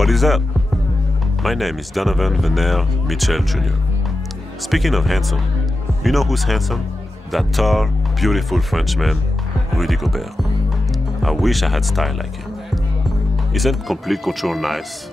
What is up? My name is Donovan Venner Mitchell Jr. Speaking of handsome, you know who's handsome? That tall, beautiful Frenchman, Rudy Gobert. I wish I had style like him. Isn't complete control nice?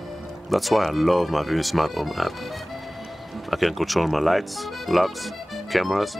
That's why I love my Vivint Smart Home app. I can control my lights, locks, cameras,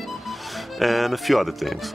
and a few other things.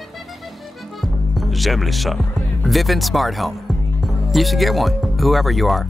J'aime les chats. Vivint Smart Home. You should get one, whoever you are.